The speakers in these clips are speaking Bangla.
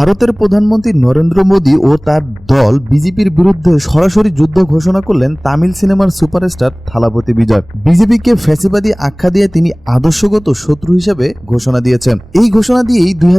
ভারতের প্রধানমন্ত্রী নরেন্দ্র মোদী ও তার দল বিজেপির বিরুদ্ধে সরাসরি যুদ্ধ ঘোষণা করলেন তামিল সিনেমার সুপারস্টার থালাপতি বিজয়। বিজেপিকে ফ্যাসিবাদী আখ্যা দিয়ে তিনি আদর্শগত শত্রু হিসেবে ঘোষণা দিয়েছেন। এই ঘোষণা দিয়েই দুই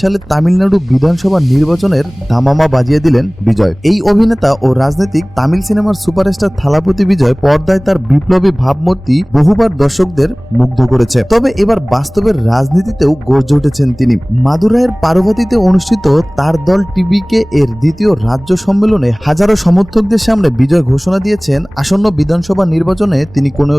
সালে তামিলনাড়ু বিধানসভা নির্বাচনের দামামা বাজিয়ে দিলেন বিজয়। এই অভিনেতা ও রাজনৈতিক তামিল সিনেমার সুপারস্টার থালাপতি বিজয় পর্দায় তার বিপ্লবী ভাবমূর্তি বহুবার দর্শকদের মুগ্ধ করেছে। তবে এবার বাস্তবের রাজনীতিতেও গর্জে উঠেছেন তিনি। মাদুরাইয়ের পার্বতীতে অনুষ্ঠিত তার দল টিভিকে এর দ্বিতীয় রাজ্য রাজ্য সম্মেলনে হাজারো সমর্থকদের সামনে বিজয় ঘোষণা দিয়েছেন আসন্ন বিধানসভা নির্বাচনে তিনি কোনো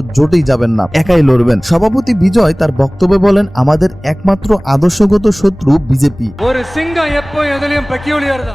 জোটেই যাবেন না একাই লড়বেন। সভাপতি বিজয় তার বক্তব্যে বলেন আমাদের একমাত্র আদর্শগত শত্রু বিজেপি।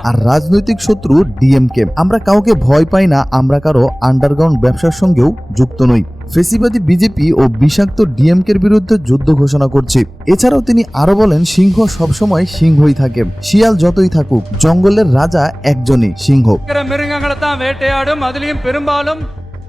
আর রাজনৈতিক শত্রু ডিএমকে। আমরা কাউকে ভয় পাই না আমরা কারও আন্ডারগ্রাউন্ড ব্যবসার সঙ্গেও যুক্ত নই। ফেসিবাদী বিজেপি ও বিষাক্ত ডিএমকের বিরুদ্ধে যুদ্ধ ঘোষণা করছে। এছাড়াও তিনি আরও বলেন, সিংহ সবসময় সিংহই থাকে। শিয়াল যতই থাকুক, জঙ্গলের রাজা একজনই সিংহ।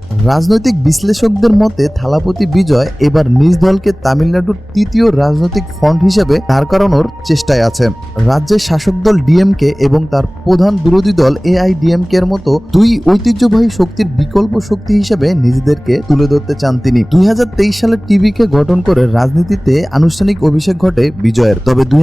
இருக்கிற மிருகங்களை தான் வேட்டையாடும் அதுலயும் பெரும்பாலும் রাজনৈতিক বিশ্লেষকদের মতে থালাপতি বিজয় এবার নিজ দলকে তামিলনাড়ুর তৃতীয় রাজনৈতিক ফ্রন্ট হিসেবে দাঁড় করানোর চেষ্টায় আছেন রাজ্যের শাসক দল ডিএমকে এবং তার প্রধান বিরোধী দল এআইডিএমকে এর মতো দুই ঐতিহ্যবাহী শক্তির বিকল্প শক্তি হিসেবে নিজেদেরকে তুলে ধরতে চান তিনি দুই সালে টিভিকে গঠন করে রাজনীতিতে আনুষ্ঠানিক অভিষেক ঘটে বিজয়ের তবে দুই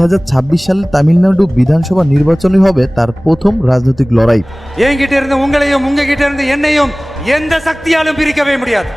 সালে তামিলনাড়ু বিধানসভা নির্বাচনই হবে তার প্রথম রাজনৈতিক লড়াই என்கிட்ட இருந்து உங்களையும் உங்ககிட்ட இருந்து என்னையும் எந்த சக்தியாலும் பிரிக்கவே முடியாது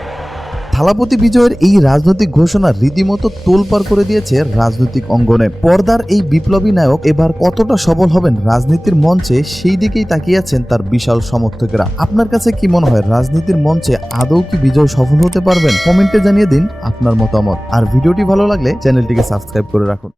থালাপতি বিজয়ের এই রাজনৈতিক ঘোষণা রীতিমতো তোলপাড় করে দিয়েছে রাজনৈতিক অঙ্গনে পর্দার এই বিপ্লবী নায়ক এবার কতটা সবল হবেন রাজনীতির মঞ্চে সেই দিকেই তাকিয়ে আছেন তার বিশাল সমর্থকেরা আপনার কাছে কি মনে হয় রাজনীতির মঞ্চে আদৌ কি বিজয় সফল হতে পারবেন কমেন্টে জানিয়ে দিন আপনার মতামত আর ভিডিওটি ভালো লাগলে চ্যানেলটিকে সাবস্ক্রাইব করে রাখুন